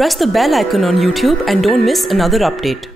Press the bell icon on YouTube and don't miss another update.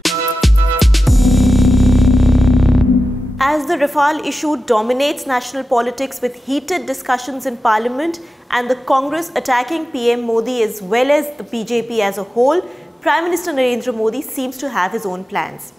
As the Rafale issue dominates national politics with heated discussions in parliament and the Congress attacking PM Modi as well as the BJP as a whole, Prime Minister Narendra Modi seems to have his own plans.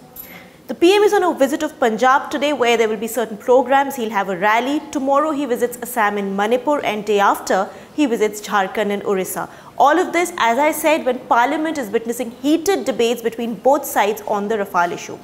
The PM is on a visit of Punjab today where there will be certain programs. He'll have a rally. Tomorrow he visits Assam and Manipur and day after he visits Jharkhand and Orissa. All of this, as I said, when Parliament is witnessing heated debates between both sides on the Rafale issue.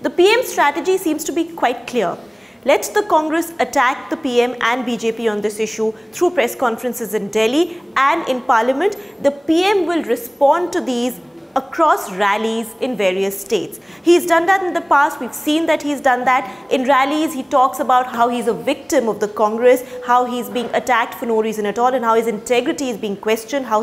The PM's strategy seems to be quite clear. Let the Congress attack the PM and BJP on this issue through press conferences in Delhi and in Parliament. The PM will respond to these across rallies in various states. He's done that in the past. We've seen that he's done that. In rallies, he talks about how he's a victim of the Congress, how he's being attacked for no reason at all, and how his integrity is being questioned, how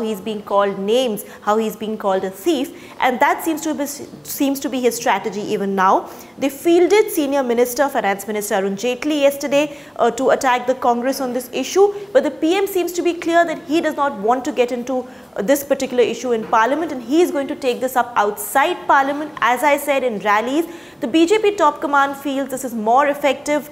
he's being called names, how he's being called a thief. And that seems to be, seems to be his strategy even now. They fielded Senior Minister, Finance Minister Arun Jaitley yesterday uh, to attack the Congress on this issue. But the PM seems to be clear that he does not want to get into uh, this particular issue in Parliament and he is going to take this up outside Parliament. As I said in rallies, the BJP top command feels this is more effective.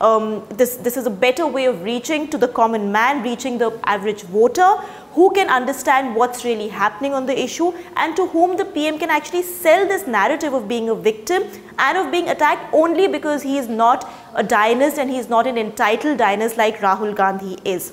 Um, this, this is a better way of reaching to the common man, reaching the average voter who can understand what's really happening on the issue and to whom the PM can actually sell this narrative of being a victim and of being attacked only because he is not a dynast and he is not an entitled dynast like Rahul Gandhi is.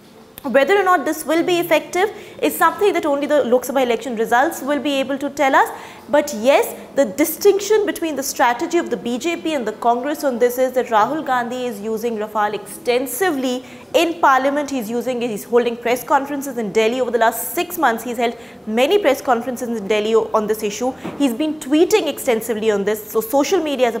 Whether or not this will be effective is something that only the Lok Sabha election results will be able to tell us. But yes, the distinction between the strategy of the BJP and the Congress on this is that Rahul Gandhi is using Rafale extensively in parliament. He's using it, he's holding press conferences in Delhi over the last six months. He's held many press conferences in Delhi on this issue. He's been tweeting extensively on this. So social media is a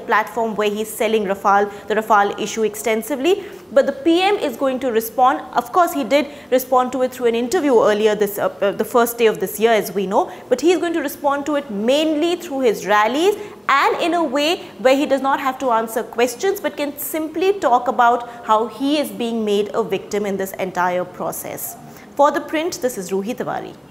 platform where he's selling Rafale, the Rafale issue extensively. But the PM is going to respond. Of course, he did respond to it through an interview earlier this, uh, uh, the first day of this year as we know. But he is going to respond to it mainly through his rallies and in a way where he does not have to answer questions but can simply talk about how he is being made a victim in this entire process. For ThePrint, this is Ruhi Tewari.